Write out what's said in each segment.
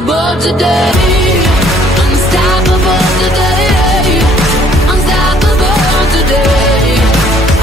unstoppable today. Unstoppable today. Unstoppable today.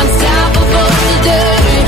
Unstoppable today.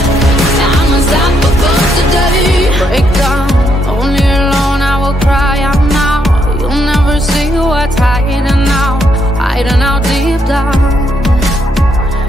I'm unstoppable today. Break down, only alone I will cry out now. You'll never see what's hiding out, hiding out deep down.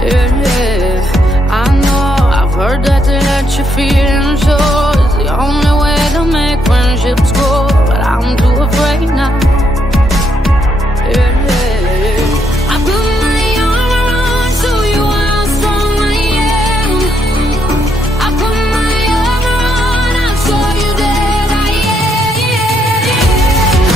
Yeah, yeah. I know I've heard that they let you feel.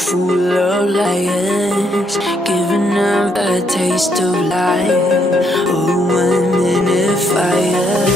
full of liars, giving up a taste of life. Oh, one minute fire.